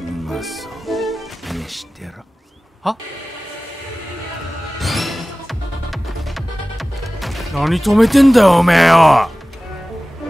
うまそう。飯テロは？何止めてんだよおめえよ。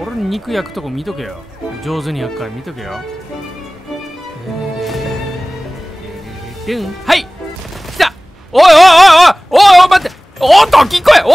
俺に肉焼くとこ見とけよ。上手に焼くから見とけよ。はい来たおいおいおいおいおいおい待って音聞こえ音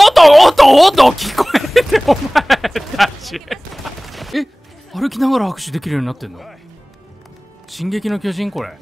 音音聞こえてお前たちえ歩きながら握手できるようになってんの？進撃の巨人これ。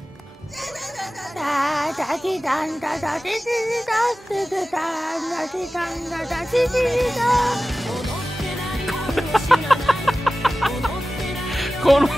この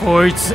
こいつ。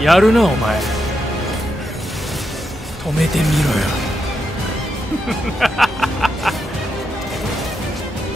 やるなお前。止めてみろよ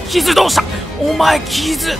傷どうした？お前傷。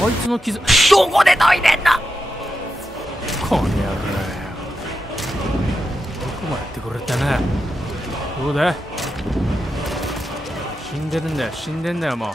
あいつの傷。どこで研いでんだ？この野郎。よ僕もやってくれたなどうだ？死んでるんだよ。死んでんだよもう。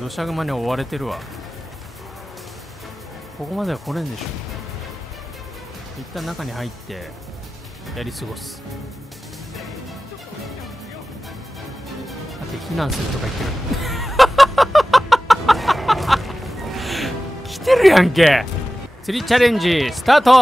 土砂熊に追われてるわ。ここまでは来れんでしょ。一旦中に入ってやり過ごす。避難するとか言ってる。来てるやんけ。釣りチャレンジスタート。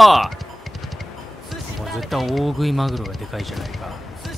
もう絶対大食いマグロがでかいじゃないか。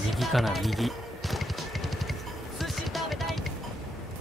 右かな右。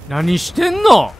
何してんの？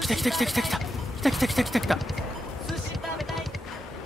来た来た来た来た来た。来た来た来た来た来た。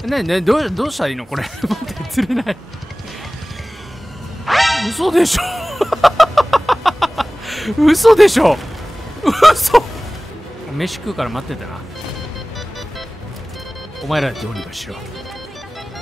ねねどうどうしたらいいのこれ？待って釣れない。嘘でしょ。嘘でしょ。嘘。飯食うから待っててな。お前らどうにかしろ。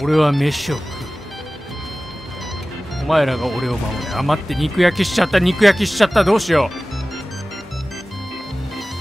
俺は飯を食う。お前らが俺を守れあ待って肉焼きしちゃった。肉焼きしちゃった。どうしよう。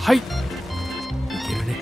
はい。いけるね。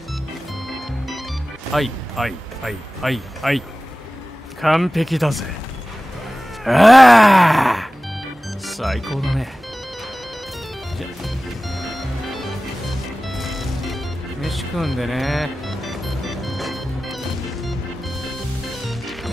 はいはいはいはいはい。完璧だぜ。ああ最高だね。じゃ飯食うんでね。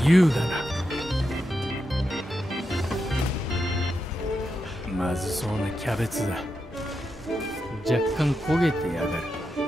優雅な。まずそうなキャベツだ。若干焦げてやがる。うん。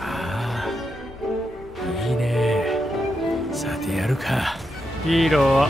ああいいね。さてやるか。ヒーローは。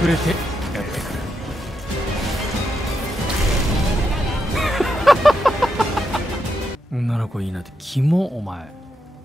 遅れて女の子いいなって。キモお前。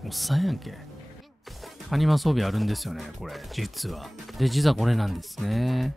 おっさんやんけ。カニマ装備あるんですよねこれ。実は。で実はこれなんですね。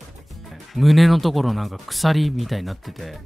胸のところなんか鎖みたいになってて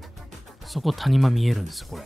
そこ谷間見えるんですよこれ。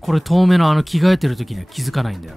これ遠目のあの着替えてる時には気づかないんだよ。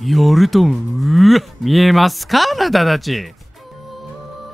やるとうわ見えますかあなたたち。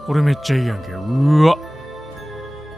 これめっちゃいいやんけ。うわ。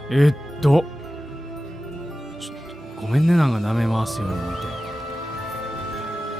えっと。ちょっとごめんねなんか舐め回すように見て。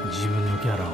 自分のキャラを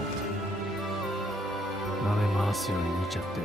舐め回すように見ちゃって。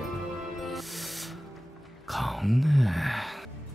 かんね。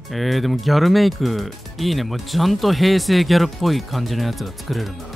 えー、でもギャルメイクいいね。もうちゃんと平成ギャルっぽい感じのやつが作れるんだな。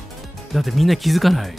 だってみんな気づかない。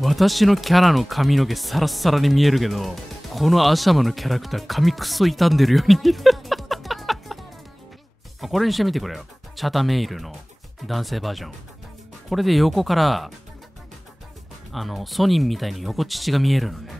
私のキャラの髪の毛サラッサラに見えるけどこのアシャマのキャラクター髪クソ傷んでるように見える。あこれにしてみてくれよ。チャタメイルの男性バージョン。これで横からあのソニンみたいに横乳が見えるのね。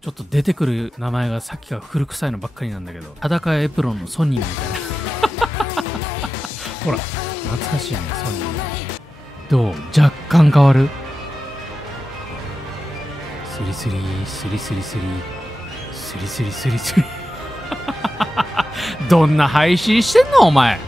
ちょっと出てくる名前がさっきから古臭いのばっかりなんだけど。裸エプロンのソニンみたいな。ほら懐かしいねソニン。どう？若干変わる？スリスリスリスリスリ。スリスリスリスリ。どんな配信してんのお前？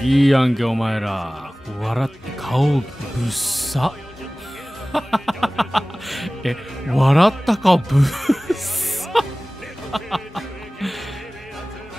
いいやんけお前ら。笑って顔ぶっさ。え笑った顔ぶっさ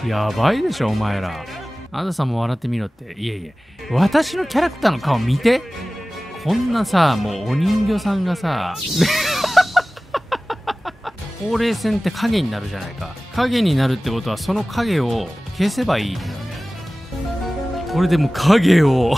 やばいでしょお前ら。あなたさんも笑ってみろって。いえいえ。私のキャラクターの顔見て。こんなさもうお人形さんがさ。ほうれい線って影になるじゃないか。影になるってことはその影を消せばいいんだよね。これでも影を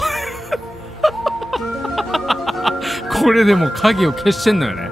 これでも影を消してんのよね。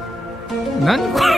何これ